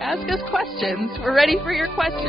Ask us questions. We're ready for your questions.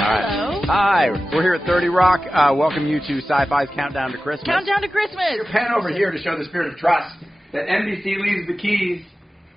All right. Hello. Hi, we're here at 30 Rock. Uh, welcome you to Syfy's Countdown to Christmas. Countdown to Christmas. Your pen over here to show the spirit of trust that NBC leaves the keys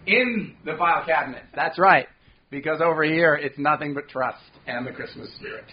in the file cabinet. That's right, because over here it's nothing but trust and the Christmas spirit.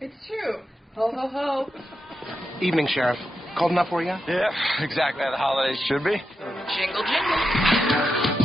It's true. Ho ho ho. Evening, Sheriff. Cold enough for you? Yeah, exactly how the holidays should be. Jingle jingle.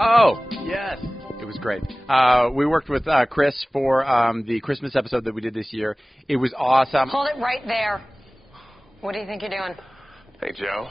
Oh, yes. It was great. Uh, we worked with uh, Chris for um, the Christmas episode that we did this year. It was awesome. Hold it right there. What do you think you're doing? Hey, Joe.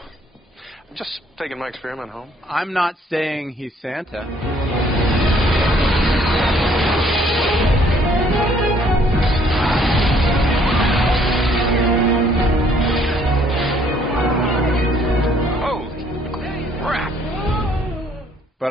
I'm just taking my experiment home. I'm not saying he's Santa.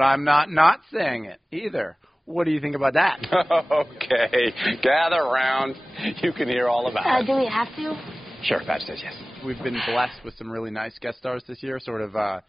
I'm not not saying it either. What do you think about that? okay, gather around. You can hear all about Uh, it. do we have to? Sheriff Patch says yes. We've been blessed with some really nice guest stars this year. Sort of, uh,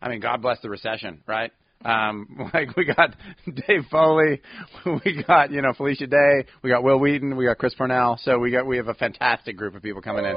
I mean, God bless the recession, right? Um, like we got Dave Foley, we got you know Felicia Day, we got Wil Wheaton, we got Chris Parnell. So we got we have a fantastic group of people coming in.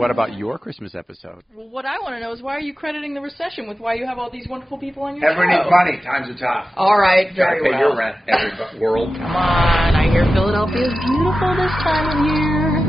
What about your Christmas episode? Well, what I want to know is why are you crediting the recession with why you have all these wonderful people on your Everyone show? needs money. Times are tough. All right, very Gotta pay well. your rent, every world. Come on, I hear Philadelphia's beautiful this time of year.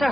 So,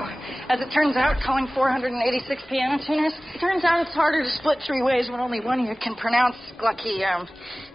as it turns out, calling 486 piano tuners, turns out it's harder to split three ways when only one of you can pronounce Glucky, um,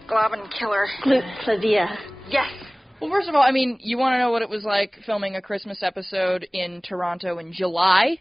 Globin Killer. Clavia. Yes. Well, first of all, I mean, you want to know what it was like filming a Christmas episode in Toronto in July.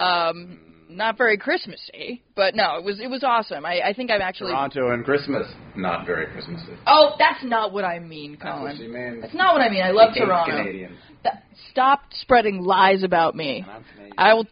Um, not very Christmassy, but no, it was it was awesome. I, I think I'm actually. Toronto and Christmas, not very Christmassy. Oh, that's not what I mean, That's what Colin. she means. That's not what I mean. I love She hates Toronto. Canadians. Th- stop spreading lies about me. I'm Canadian. I will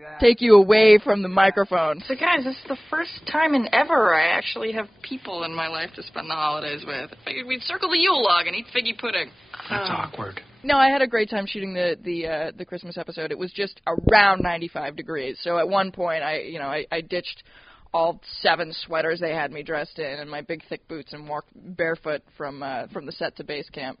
take you away from the microphone. So, guys, this is the first time in ever I actually have people in my life to spend the holidays with. I figured we'd circle the Yule log and eat figgy pudding. That's awkward. No, I had a great time shooting the the uh, the Christmas episode. It was just around 95 degrees. So at one point, I you know I, I ditched all seven sweaters they had me dressed in and my big thick boots and walked barefoot from uh, from the set to base camp,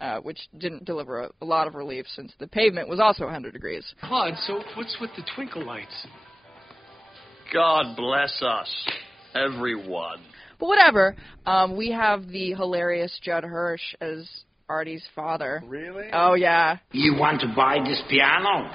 uh, which didn't deliver a, a lot of relief since the pavement was also 100 degrees. Claude, so what's with the twinkle lights? God bless us, everyone. But whatever. Um, we have the hilarious Judd Hirsch as Artie's father. Really? Oh yeah. You want to buy this piano?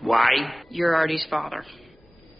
Why? You're Artie's father.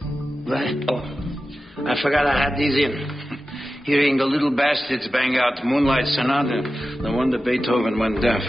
What? Oh, I forgot I had these in. Hearing the little bastards bang out Moonlight Sonata, no wonder Beethoven went deaf.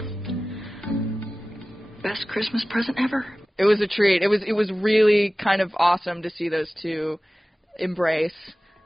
Best Christmas present ever. It was a treat. It was it was really kind of awesome to see those two embrace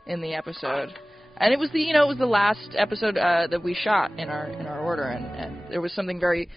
in the episode. And it was the you know it was the last episode uh, that we shot in our in our order, and, and there was something very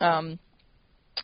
um,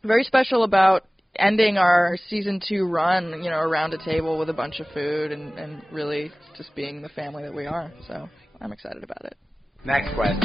very special about ending our season two run, you know, around a table with a bunch of food and, and really just being the family that we are. So I'm excited about it. Next question.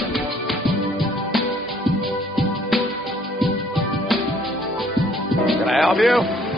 Can I help you?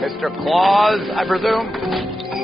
Mr. Claus, I presume?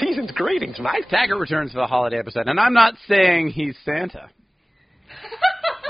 Season's greetings, Mike. Taggart returns for the holiday episode, and I'm not saying he's Santa.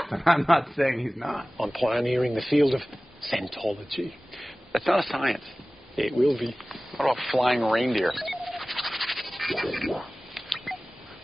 I'm not saying he's not. On pioneering the field of Santology. That's not a science. It will be. What about flying reindeer?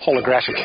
Holographic.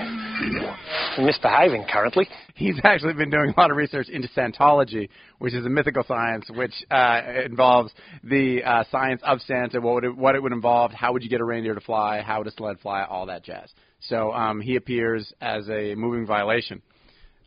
Misbehaving currently. He's actually been doing a lot of research into Santology, which is a mythical science which uh, involves the uh, science of Santa, what would it, what it would involve, how would you get a reindeer to fly, how would a sled fly, all that jazz. So um, he appears as a moving violation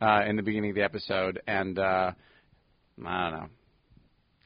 uh, in the beginning of the episode, and uh, I don't know.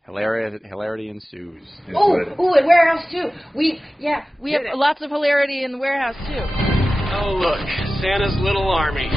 Hilarity, hilarity ensues. is Oh, what it is. oh, at warehouse too. We yeah, we have lots of hilarity in the warehouse too. Oh, look, Santa's little army.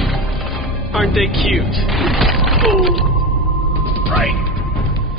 Aren't they cute? Right.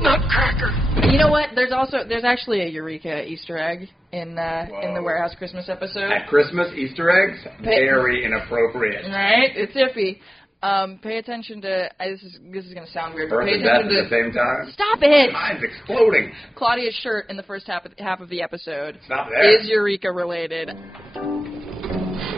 Nutcracker. You know what? There's also there's actually a Eureka Easter egg in uh, in the warehouse Christmas episode. At Christmas, Easter eggs, very inappropriate. Right? It's iffy. Um, pay attention to. Uh, this is this is gonna sound weird. But Birth pay and death attention at the same time. Stop it! Mine's exploding. Claudia's shirt in the first half of, half of the episode It's not there. is Eureka related.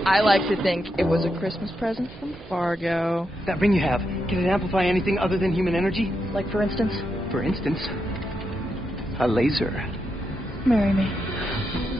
I like to think it was a Christmas present from Fargo. That ring you have, can it amplify anything other than human energy? Like, for instance, For instance, a laser. marry me.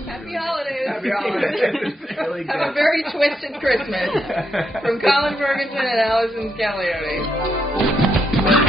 Happy holidays. Happy holidays. Have a very twisted Christmas from Colin Ferguson and Allison Scagliotti.